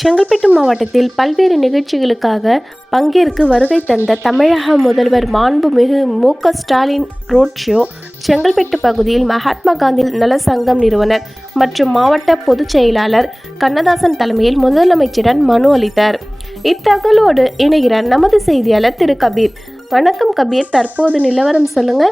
செங்கல்பட்டு மாவட்டத்தில் பல்வேறு நிகழ்ச்சிகளுக்காக பங்கேற்க வருகை தந்த தமிழக முதல்வர் மாண்புமிகு மு க ஸ்டாலின் ரோட் ஷோ செங்கல்பட்டு பகுதியில் மகாத்மா காந்தி நல சங்கம் நிறுவனர் மற்றும் மாவட்ட பொதுச் செயலாளர் கண்ணதாசன் தலைமையில் முதலமைச்சரிடம் மனு அளித்தார். இத்தகவலோடு இணைகிறார் நமது செய்தியாளர் திரு கபீர். வணக்கம் கபீர். தற்போது நிலவரம் சொல்லுங்க.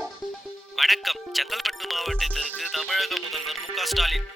வணக்கம். செங்கல்பட்டு மாவட்டத்திற்கு தமிழக முதல்வர் மு க ஸ்டாலின்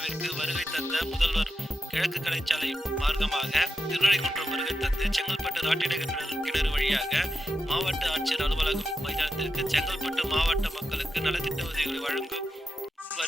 விழாவிற்கு வருகை தந்த முதல்வர் கிழக்கு கலைச்சாலை மார்க்கமாக திருநெல்வேலிக்குன்றம் வருகை தந்து செங்கல்பட்டு ராட்டின கிணறு கிணறு வழியாக மாவட்ட ஆட்சியர் அலுவலகம் மைதானத்திற்கு செங்கல்பட்டு மாவட்ட மக்களுக்கு நலத்திட்ட உதவிகளை வழங்கும்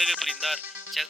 வருகை புரிந்தார். செ-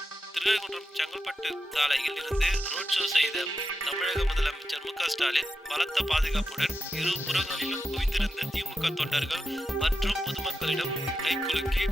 செங்கல்பட்டு சாலையில் இருந்து ரோட் ஷோ செய்த தமிழக முதலமைச்சர் மு க ஸ்டாலின் பலத்த பாதுகாப்புடன் இரு புறங்களிலும் குவிந்திருந்த திமுக தொண்டர்கள் மற்றும் பொதுமக்களிடம் கைக்குலுக்கி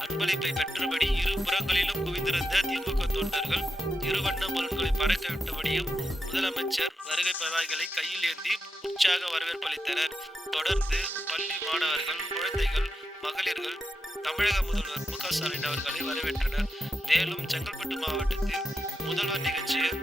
அன்பளிப்பை பெற்றபடி இரு புறங்களிலும் குவிந்திருந்த திமுக தொண்டர்கள் இரு வண்ண பலூன்களை பறக்க விட்டபடியும் முதலமைச்சர் வருகை பதாகைகளை கையில் ஏந்தி உற்சாக வரவேற்பளித்தனர் தொடர்ந்து பள்ளி மாணவர்கள் குழந்தைகள் மகளிர்கள் தமிழக முதல்வர் மு க ஸ்டாலின் அவர்களை வரவேற்றனர். மேலும் செங்கல்பட்டு மாவட்டத்தில் முதல்வர் நிகழ்ச்சியில்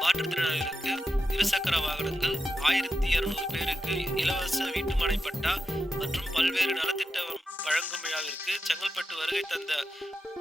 மாற்றுத்திறனாளிகளுக்கு இருசக்கர வாகனங்கள் ஆயிரத்தி இருநூறு பேருக்கு இலவச வீட்டுமனை பட்டா மற்றும் பல்வேறு நலத்திட்ட வழங்கும் விழாவிற்கு செங்கல்பட்டு வருகை தந்த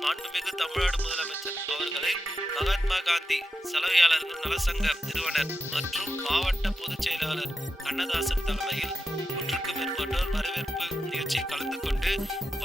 மாண்புமிகு தமிழ்நாடு முதலமைச்சர் அவர்களை மகாத்மா காந்தி சலவையாளர்கள் நலசங்க நிறுவனர் மற்றும் மாவட்ட பொதுச் செயலாளர் கண்ணதாசன் தலைமையில் நூற்றுக்கும் மேற்பட்டோர் வரவேற்பு நிகழ்ச்சியில் கலந்து கொண்டு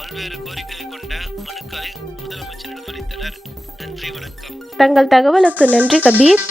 பல்வேறு கோரிக்கை கொண்ட மனுக்களை முதலமைச்சரிடம் அளித்தனர். நன்றி வணக்கம். தங்கள் தகவலுக்கு நன்றி கபீர்.